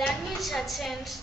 l'any 1700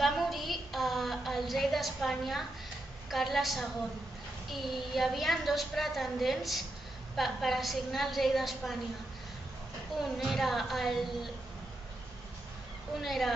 va morir eh, el rei d'Espanya, Carles II, i hi havia dos pretendents per, per assignar el rei d'Espanya. Un era el, un era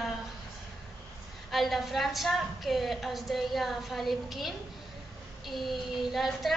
el de França, que es deia Felip V, i l'altre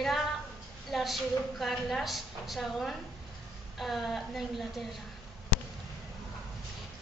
era l'arxiduc Carles II eh, d'Anglaterra.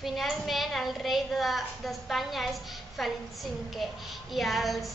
Finalment, el rei de- d'Espanya és Felip V i els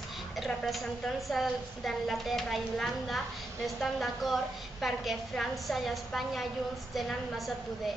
representants de- d'Anglaterra i Holanda no estan d'acord perquè França i Espanya junts tenen massa poder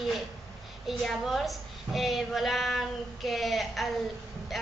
i, i llavors eh, volen que el,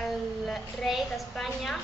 el rei d'Espanya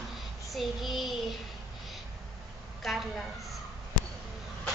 sigui Carles.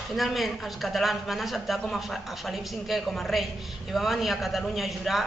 Finalment, els catalans van acceptar com a, Fe- a Felip V com a rei i va venir a Catalunya a jurar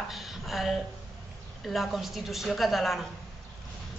el, la Constitució catalana.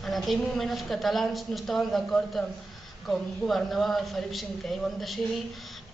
En aquell moment els catalans no estaven d'acord amb com governava el Felip V i van decidir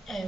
eh,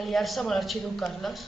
aliar-se amb l'arxiduc Carles.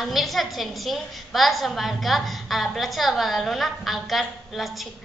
El 1705 va desembarcar a la platja de Badalona el car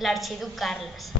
l'arxiduc Carles.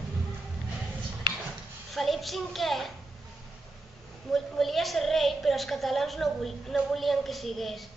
Felip V volia ser rei, però els catalans no, vol, no volien que sigués.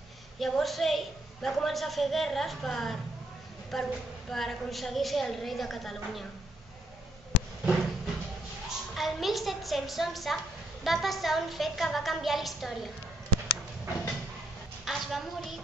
Llavors ell va començar a fer guerres per, per, per aconseguir ser el rei de Catalunya. El 1711 va passar un fet que va canviar la història. Es va morir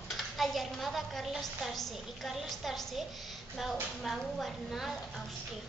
el germà de Carles III i Carles III va, va governar Àustria.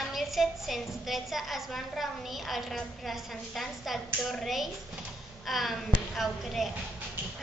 En 1713 es van reunir els representants dels dos reis um, a Ucrea.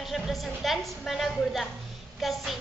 Els representants van acordar que si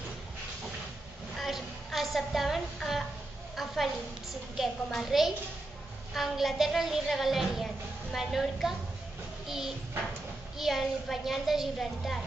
acceptaven a, a Felip V com a rei, a Anglaterra li regalarien Menorca i, i el penyal de Gibraltar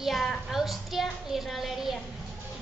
i a Àustria li regalarien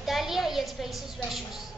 Itàlia i els Països Baixos.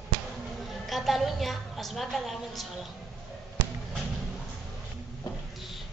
Catalunya es va quedar ben sola.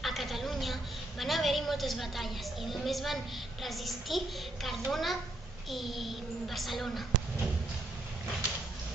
A Catalunya van haver-hi moltes batalles i només van resistir Cardona i Barcelona.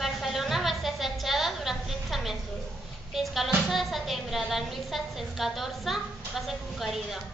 Barcelona va ser assetjada durant 13 mesos, fins que l'11 de setembre del 1714 va ser conquerida.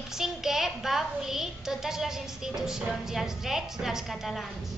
Felip V va abolir totes les institucions i els drets dels catalans.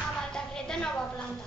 Amb el decret de nova planta.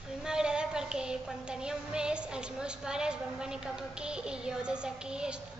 A mi m'agrada perquè quan tenia un mes els meus pares van venir cap aquí i jo des d'aquí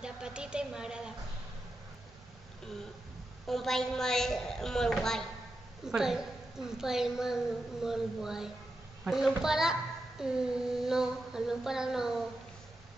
de petita i m'agrada. Un país molt, molt guai. Un, país, un país molt, molt guai. El meu pare, mm, no, el meu pare no,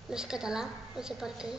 no és català, no sé per què.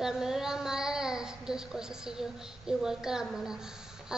La meva mare les dues coses i jo, igual que la mare.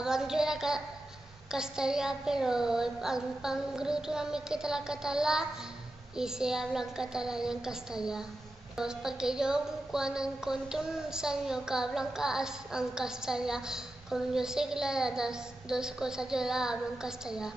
Abans jo era ca castellà, però em han grut una miqueta la català i sé hablar en català i en castellà. Doncs perquè jo quan encontro un senyor que habla en, cas, en castellà, com jo sé que les dues coses jo la hablo en castellà.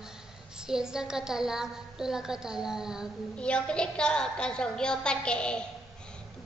Si és de català, no la català la hablo. Jo crec que, que sóc jo perquè,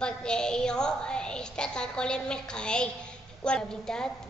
perquè jo he estat al col·le més que ell. La veritat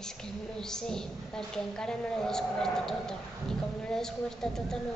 és que no sé, perquè encara no l'he descoberta tota. I com no l'he descoberta tota no,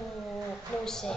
no ho sé.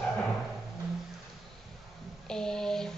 Eh,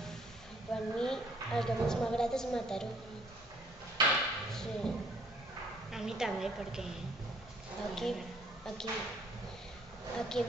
per mi el que més m'agrada és Mataró. Sí. A mi també, perquè... Aquí, aquí, aquí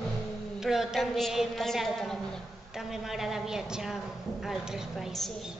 Però també m'agrada tota la vida. també m'agrada viatjar a altres països.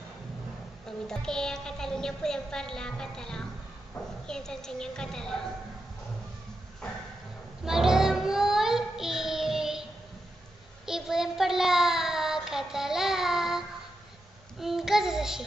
A mi també. Que a Catalunya podem parlar català i ens ensenyen català. M'agrada molt i, i podem parlar català, coses així.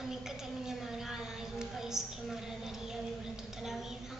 A mi Catalunya m'agrada, és un país que m'agradaria viure tota la vida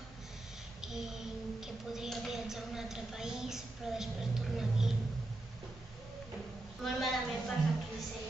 i que podria viatjar a un altre país, però després tornar aquí. Molt malament per la crisi.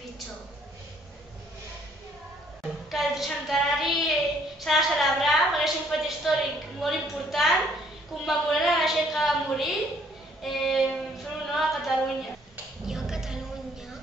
Pitjor. Tricentenari s'ha de celebrar perquè és un fet històric molt important commemorant la gent que va morir, eh, fent honor a Catalunya. Jo a Catalunya,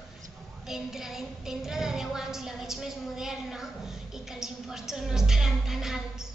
dintre de 10 anys, la veig més moderna i que els impostos no estaran tan alts.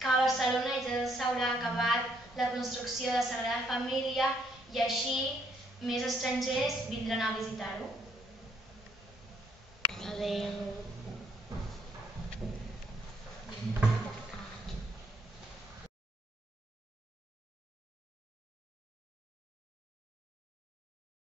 Que a Barcelona ja s'haurà acabat la construcció de Sagrada Família i així més estrangers vindran a visitar-ho. Adéu.